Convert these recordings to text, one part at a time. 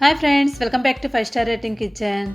Hi friends welcome back to five star rating kitchen.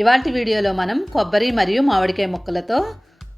ఇవాళ వీడియోలో మనం కొబ్బరి మరియు మామిడికాయ ముక్కలతో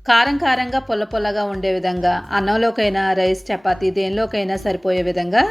కారం కారంగా పొల్ల పొల్లగా ఉండే విధంగా అన్నంలోకైనా రైస్ చపాతీ దేనిలోకైనా సరిపోయే విధంగా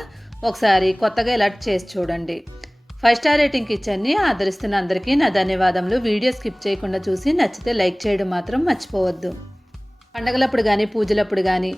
ఒకసారి కొత్తగా ఇలా చేసి చూడండి. ఫైవ్ స్టార్ రేటింగ్ కిచెన్ని ఆదరిస్తున్న అందరికీ నా ధన్యవాదములు. వీడియో స్కిప్ చేయకుండా చూసి నచ్చితే లైక్ చేయడం మాత్రం మర్చిపోవద్దు. పండగలప్పుడు కానీ పూజలప్పుడు కానీ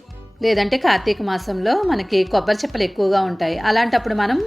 లేదంటే కార్తీక మాసంలో మనకి కొబ్బరి చెప్పలు ఎక్కువగా ఉంటాయి. అలాంటప్పుడు మనం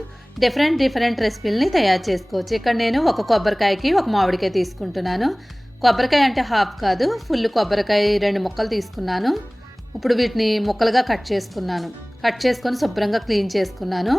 డిఫరెంట్ డిఫరెంట్ రెసిపీలని తయారు చేసుకోవచ్చు. ఇక్కడ నేను ఒక కొబ్బరికాయకి ఒక మామిడికాయ తీసుకుంటున్నాను. కొబ్బరికాయ అంటే హాఫ్ కాదు ఫుల్ కొబ్బరికాయ రెండు ముక్కలు తీసుకున్నాను. ఇప్పుడు వీటిని ముక్కలుగా కట్ చేసుకున్నాను. కట్ చేసుకొని శుభ్రంగా క్లీన్ చేసుకున్నాను.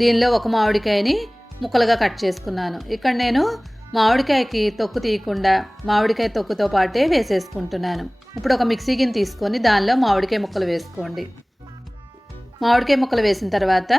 దీనిలో ఒక మామిడికాయని ముక్కలుగా కట్ చేసుకున్నాను. ఇక్కడ నేను మామిడికాయకి తొక్కు తీయకుండా మామిడికాయ తొక్కుతో పాటే వేసేసుకుంటున్నాను. ఇప్పుడు ఒక మిక్సీ గిన్నె తీసుకొని దానిలో మామిడికాయ ముక్కలు వేసుకోండి. మామిడికాయ ముక్కలు వేసిన తర్వాత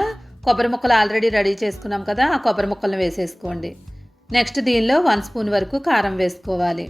కొబ్బరి ముక్కలు ఆల్రెడీ రెడీ చేసుకున్నాం కదా ఆ కొబ్బరి ముక్కలను వేసేసుకోండి. నెక్స్ట్ దీనిలో వన్ స్పూన్ వరకు కారం వేసుకోవాలి.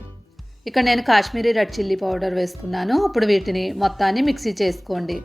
ఇక్కడ నేను కాశ్మీరీ రెడ్ చిల్లీ పౌడర్ వేసుకున్నాను. ఇప్పుడు వీటిని మొత్తాన్ని మిక్సీ చేసుకోండి.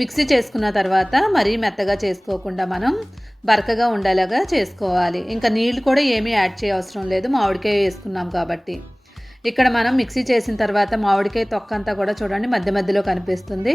మిక్సీ చేసుకున్న తర్వాత మరీ మెత్తగా చేసుకోకుండా మనం బరకగా ఉండేలాగా చేసుకోవాలి. ఇంకా నీళ్ళు కూడా ఏమీ యాడ్ చేయవసరం లేదు. మామిడికాయ వేసుకున్నాం కాబట్టి. ఇక్కడ మనం మిక్సీ చేసిన తర్వాత మామిడికాయ తొక్క అంతా కూడా చూడండి మధ్య మధ్యలో కనిపిస్తుంది.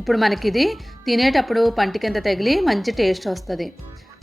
ఇప్పుడు మనకి ఇది తినేటప్పుడు పంటి కింద తగిలి మంచి టేస్ట్ వస్తుంది.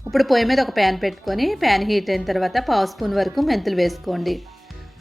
ఇప్పుడు పొయ్యి మీద ఒక ప్యాన్ పెట్టుకొని ప్యాన్ హీట్ అయిన తర్వాత పావు స్పూన్ వరకు మెంతులు వేసుకోండి.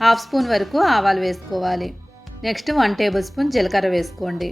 హాఫ్ స్పూన్ వరకు ఆవాలు వేసుకోవాలి. నెక్స్ట్ వన్ టేబుల్ స్పూన్ జీలకర్ర వేసుకోండి.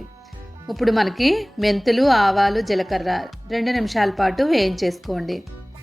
ఇప్పుడు మనకి మెంతులు ఆవాలు జీలకర్ర రెండు నిమిషాల పాటు వేయించేసుకోండి.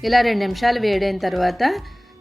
ఇలా రెండు నిమిషాలు వేడైన తర్వాత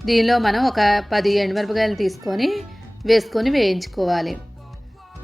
దీనిలో మనం ఒక పది ఎండుమిరపకాయలు తీసుకొని వేసుకొని వేయించుకోవాలి.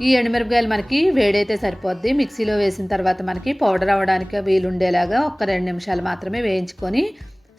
ఈ ఎండుమిరపకాయలు మనకి వేడైతే సరిపోద్ది. మిక్సీలో వేసిన తర్వాత మనకి పౌడర్ అవ్వడానికి వీలుండేలాగా ఒక రెండు నిమిషాలు మాత్రమే వేయించుకొని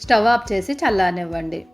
స్టవ్ ఆఫ్ చేసి చల్లారనివ్వండి.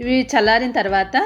ఇవి చల్లారిన తర్వాత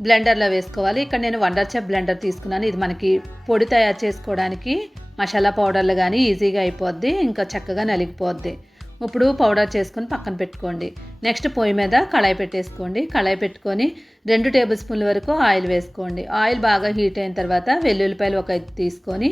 బ్లెండర్లో వేసుకోవాలి. ఇక్కడ నేను వండర్ చెప్ బ్లెండర్ తీసుకున్నాను. ఇది మనకి పొడి తయారు చేసుకోవడానికి మసాలా పౌడర్లు కానీ ఈజీగా అయిపోద్ది. ఇంకా చక్కగా నలిగిపోద్ది. ఇప్పుడు పౌడర్ చేసుకొని పక్కన పెట్టుకోండి. నెక్స్ట్ పొయ్యి మీద కళాయి పెట్టేసుకోండి. కళాయి పెట్టుకొని రెండు టేబుల్ స్పూన్ల వరకు ఆయిల్ వేసుకోండి. ఆయిల్ బాగా హీట్ అయిన తర్వాత వెల్లుల్లిపాయలు ఒక తీసుకొని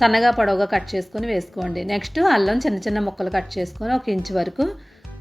సన్నగా పొడవుగా కట్ చేసుకొని వేసుకోండి. నెక్స్ట్ అల్లం చిన్న చిన్న ముక్కలు కట్ చేసుకొని ఒక ఇంచు వరకు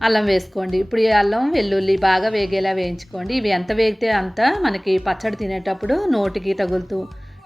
అల్లం వేసుకోండి. ఇప్పుడు ఈ అల్లం వెల్లుల్లి బాగా వేగేలా వేయించుకోండి. ఇవి ఎంత వేగితే అంత మనకి పచ్చడి తినేటప్పుడు నోటికి తగులుతూ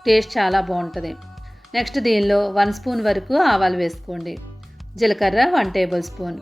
టేస్ట్ చాలా బాగుంటుంది. నెక్స్ట్ దీనిలో వన్ స్పూన్ వరకు ఆవాలు వేసుకోండి. జీలకర్ర వన్ టేబుల్ స్పూన్.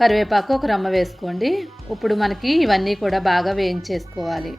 కరివేపాకు ఒక రమ్మ వేసుకోండి. ఇప్పుడు మనకి ఇవన్నీ కూడా బాగా వేయించేసుకోవాలి.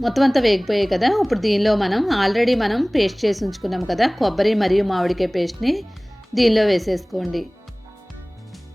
మొత్తం అంతా వేగిపోయాయి కదా. ఇప్పుడు దీనిలో మనం ఆల్రెడీ మనం పేస్ట్ చేసి ఉంచుకున్నాం కదా. కొబ్బరి మరియు మామిడికాయ పేస్ట్ని దీనిలో వేసేసుకోండి.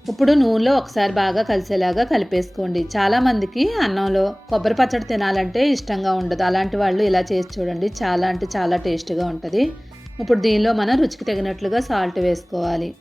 ఇప్పుడు నూనెలో ఒకసారి బాగా కలిసేలాగా కలిపేసుకోండి. చాలామందికి అన్నంలో కొబ్బరి పచ్చడి తినాలంటే ఇష్టంగా ఉండదు. అలాంటి వాళ్ళు ఇలా చేసి చూడండి. చాలా అంటే చాలా టేస్ట్గా ఉంటుంది. ఇప్పుడు దీనిలో మనం రుచికి తగినట్లుగా సాల్ట్ వేసుకోవాలి.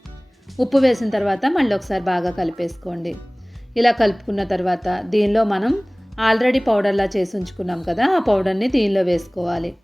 ఉప్పు వేసిన తర్వాత మళ్ళీ ఒకసారి బాగా కలిపేసుకోండి. ఇలా కలుపుకున్న తర్వాత దీనిలో మనం ఆల్రెడీ పౌడర్లా చేసి ఉంచుకున్నాం కదా ఆ పౌడర్ని దీనిలో వేసుకోవాలి.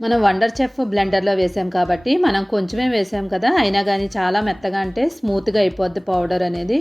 మనం వండర్ చెఫ్ బ్లెండర్లో వేసాం కాబట్టి మనం కొంచెమే వేసాం కదా అయినా కానీ చాలా మెత్తగా అంటే స్మూత్గా అయిపోద్ది పౌడర్ అనేది.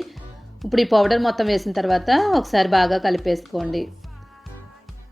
ఇప్పుడు ఈ పౌడర్ మొత్తం వేసిన తర్వాత ఒకసారి బాగా కలిపేసుకోండి.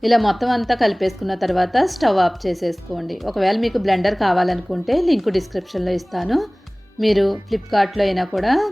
ఇలా మొత్తం అంతా కలిపేసుకున్న తర్వాత స్టవ్ ఆఫ్ చేసేసుకోండి. ఒకవేళ మీకు బ్లెండర్ కావాలనుకుంటే లింక్ డిస్క్రిప్షన్లో ఇస్తాను. మీరు ఫ్లిప్కార్ట్లో అయినా కూడా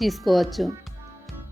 తీసుకోవచ్చు.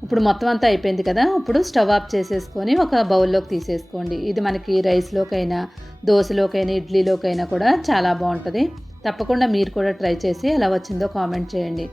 ఇప్పుడు మొత్తం అంతా అయిపోయింది కదా? ఇప్పుడు స్టవ్ ఆఫ్ చేసేసుకొని ఒక బౌల్లోకి తీసేసుకోండి. ఇది మనకి రైస్లోకైనా దోశలోకైనా ఇడ్లీలోకైనా కూడా చాలా బాగుంటుంది. తప్పకుండా మీరు కూడా ట్రై చేసి ఎలా వచ్చిందో కామెంట్ చేయండి.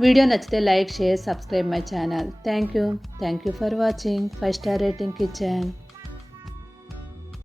వీడియో నచ్చితే like share subscribe my channel. Thank you. Thank you for watching. Five star rating kitchen.